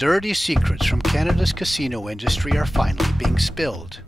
dirty secrets from Canada's casino industry are finally being spilled.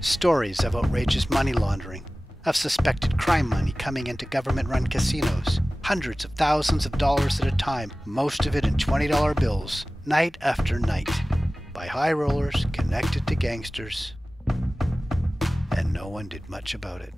Stories of outrageous money laundering, of suspected crime money coming into government run casinos, hundreds of thousands of dollars at a time, most of it in $20 bills, night after night, by high rollers connected to gangsters. And no one did much about it.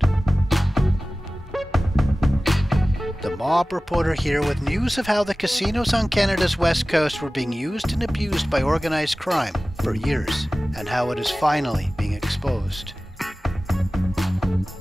The mob reporter here with news of how the casinos on Canada's west coast were being used and abused by organized crime for years, and how it is finally being exposed.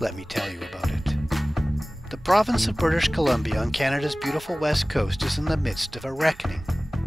Let me tell you about it. The province of British Columbia on Canada's beautiful west coast is in the midst of a reckoning,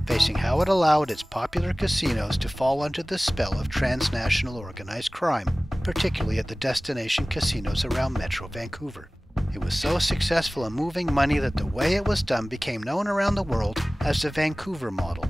facing how it allowed its popular casinos to fall under the spell of transnational organized crime, particularly at the destination casinos around Metro Vancouver. It was so successful in moving money that the way it was done became known around the world as the Vancouver model.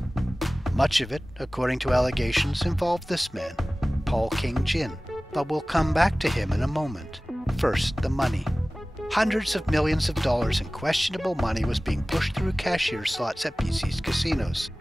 Much of it, according to allegations, involved this man, Paul King Jin, but we'll come back to him in a moment. First, the money. Hundreds of millions of dollars in questionable money was being pushed through cashier slots at BC's casinos.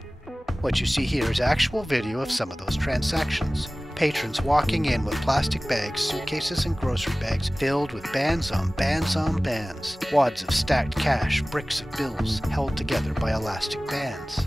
What you see here is actual video of some of those transactions. Patrons walking in with plastic bags, suitcases, and grocery bags filled with bands on bands on bands, wads of stacked cash, bricks of bills held together by elastic bands.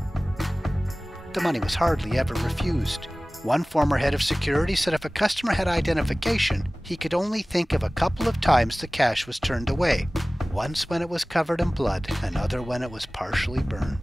The money was hardly ever refused. One former head of security said if a customer had identification, he could only think of a couple of times the cash was turned away, once when it was covered in blood, another when it was partially burned.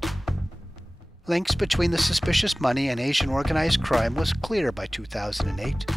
Links between the suspicious money and Asian organized crime was clear by 2008.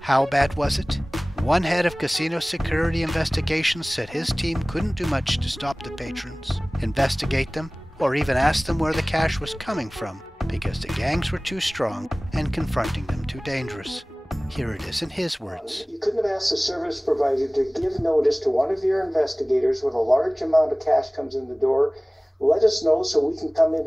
How bad was it? One head of casino security investigations said his team couldn't do much to stop the patrons, investigate them, or even ask them where the cash was coming from because the gangs were too strong and confronting them too dangerous. Here it is in his words. You couldn't have asked the service provider to give notice to one of your investigators when a large amount of cash comes in the door. Let us know so we can come in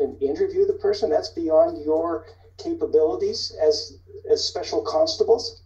and interview the person. That's beyond your capabilities as as special constables.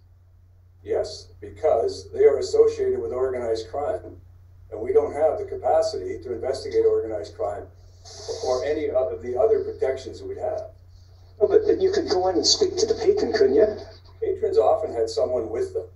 Yes, because they are associated with organized crime, and we don't have the capacity to investigate organized crime or any of the other protections we have. Oh, but, but you could go in and speak to the patron, couldn't you? Patrons often had someone with them.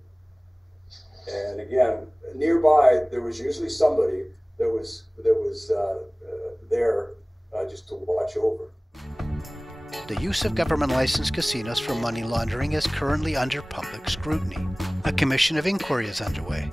And again, nearby there was usually somebody that was that was uh, uh, there uh, just to watch over. The use of government licensed casinos for money laundering is currently under public scrutiny. A commission of inquiry is underway.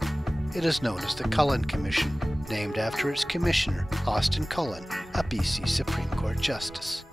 It is known as the Cullen Commission, named after its commissioner, Austin Cullen, a BC Supreme Court Justice.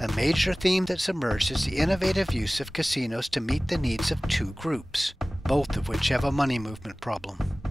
A major theme that's emerged is the innovative use of casinos to meet the needs of two groups, both of which have a money movement problem.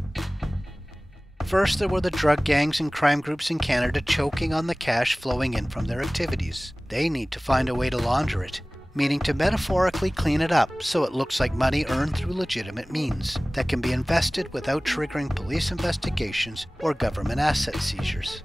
First, there were the drug gangs and crime groups in Canada choking on the cash flowing in from their activities. They need to find a way to launder it, meaning to metaphorically clean it up so it looks like money earned through legitimate means that can be invested without triggering police investigations or government asset seizures.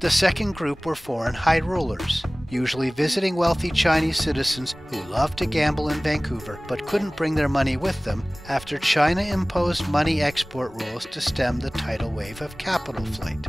The second group were foreign high rollers, usually visiting wealthy Chinese citizens who loved to gamble in Vancouver but couldn't bring their money with them after China imposed money export rules to stem the tidal wave of capital flight.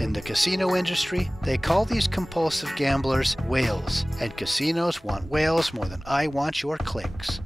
In the casino industry, they call these compulsive gamblers whales, and casinos want whales more than I want your clicks.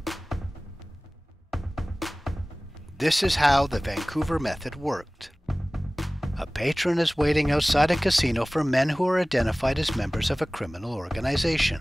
This is how the Vancouver method worked. A patron is waiting outside a casino for men who are identified as members of a criminal organization.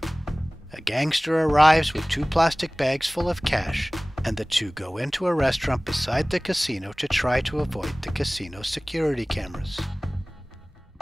A gangster arrives with two plastic bags full of cash, and the two go into a restaurant beside the casino to try to avoid the casino's security cameras.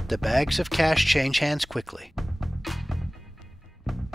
The bags of cash change hands quickly.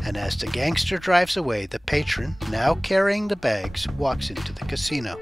And as the gangster drives away, the patron, now carrying the bags, walks into the casino.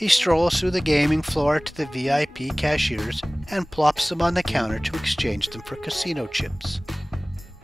He strolls through the gaming floor to the VIP cashiers and plops them on the counter to exchange them for casino chips.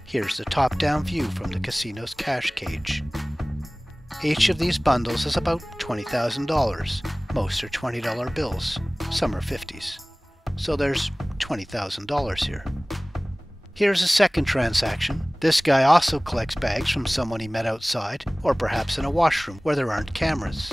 Here's the top down view from the casino's cash cage. Each of these bundles is about $20,000. Most are $20 bills, some are 50s. So there's $20,000 here. Here's a second transaction. This guy also collects bags from someone he met outside, or perhaps in a washroom where there aren't cameras.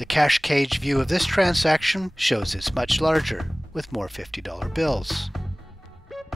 The cash cage view of this transaction shows it's much larger, with more $50 bills.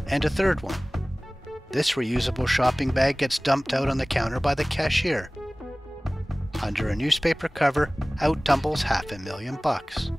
And a third one. This reusable shopping bag gets dumped out on the counter by the cashier. Under a newspaper cover, out tumbles half a million bucks.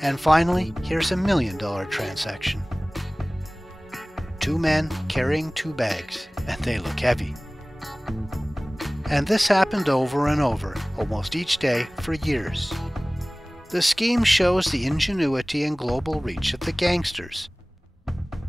And finally, here's a million dollar transaction. Two men carrying two bags, and they look heavy. And this happened over and over, almost each day, for years. The scheme shows the ingenuity and global reach of the gangsters.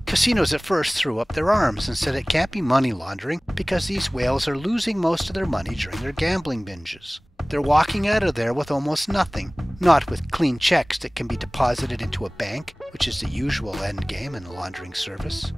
Casinos at first threw up their arms and said it can't be money laundering because these whales are losing most of their money during their gambling binges. They're walking out of there with almost nothing, not with clean checks that can be deposited into a bank, which is the usual end game in a laundering service.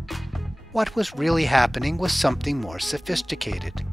What was really happening was something more sophisticated.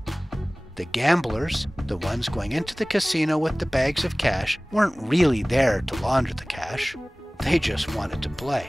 The gamblers, the ones going into the casino with the bags of cash, weren't really there to launder the cash. They just wanted to play.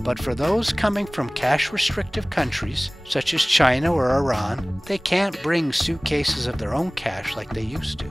But for those coming from cash restrictive countries, such as China or Iran, they can't bring suitcases of their own cash like they used to.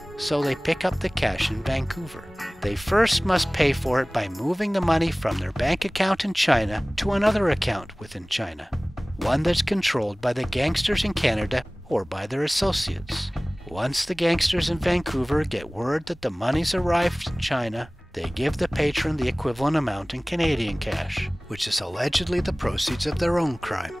So they pick up the cash in Vancouver. They first must pay for it by moving the money from their bank account in China to another account within China, one that's controlled by the gangsters in Canada or by their associates. Once the gangsters in Vancouver get word that the money's arrived in China, they give the patron the equivalent amount in Canadian cash, which is allegedly the proceeds of their own crime.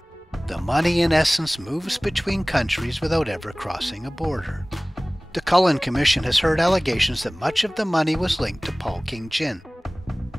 The money, in essence, moves between countries without ever crossing a border. The Cullen Commission has heard allegations that much of the money was linked to Paul King Jin.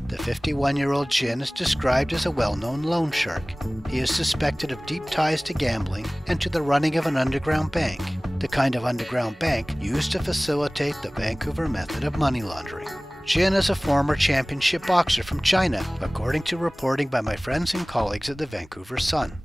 The 51 year old Jin is described as a well known loan shark. He is suspected of deep ties to gambling and to the running of an underground bank, the kind of underground bank used to facilitate the Vancouver method of money laundering. Jin is a former championship boxer from China, according to reporting by my friends and colleagues at the Vancouver Sun.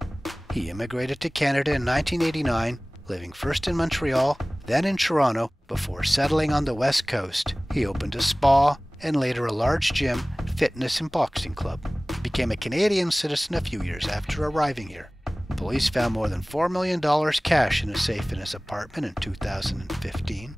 He immigrated to Canada in 1989, living first in Montreal, then in Toronto, before settling on the West Coast. He opened a spa and later a large gym, fitness, and boxing club. He became a Canadian citizen a few years after arriving here. Police found more than $4 million cash in a safe in his apartment in 2015,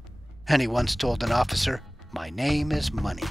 and he once told an officer, my name is Money.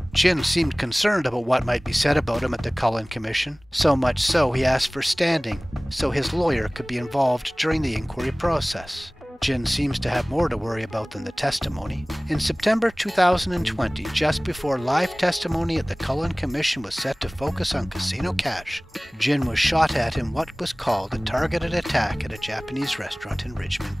Jin seemed concerned about what might be said about him at the Cullen Commission, so much so he asked for standing so his lawyer could be involved during the inquiry process. Jin seems to have more to worry about than the testimony. In September 2020, just before live testimony at the Cullen Commission was set to focus on casino cash, Jin was shot at in what was called a targeted attack at a Japanese restaurant in Richmond,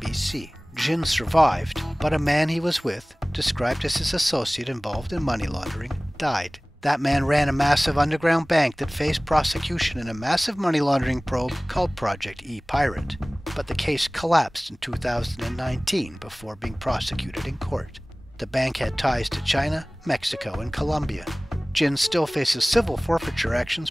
BC. Jin survived, but a man he was with, described as his associate involved in money laundering, died. That man ran a massive underground bank that faced prosecution in a massive money laundering probe called Project E Pirate. But the case collapsed in 2019 before being prosecuted in court. The bank had ties to China, Mexico, and Colombia. Jin still faces civil forfeiture actions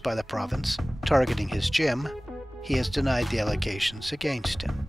by the province, targeting his gym. He has denied the allegations against him.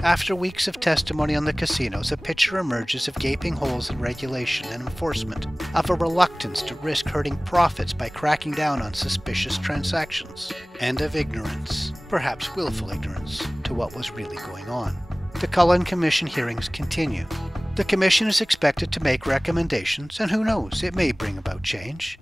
After weeks of testimony on the casinos, a picture emerges of gaping holes in regulation and enforcement, of a reluctance to risk hurting profits by cracking down on suspicious transactions, and of ignorance, perhaps willful ignorance, to what was really going on. The Cullen Commission hearings continue. The Commission is expected to make recommendations, and who knows, it may bring about change.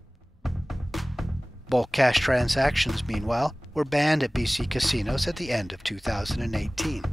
Bulk cash transactions, meanwhile, were banned at BC casinos at the end of 2018.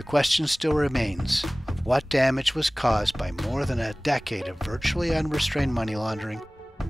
The question still remains of what damage was caused by more than a decade of virtually unrestrained money laundering,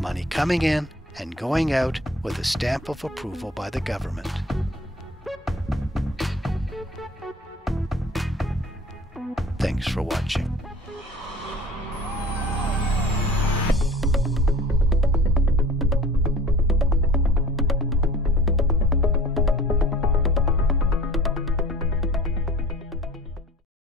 money coming in and going out with a stamp of approval by the government. Thanks for watching.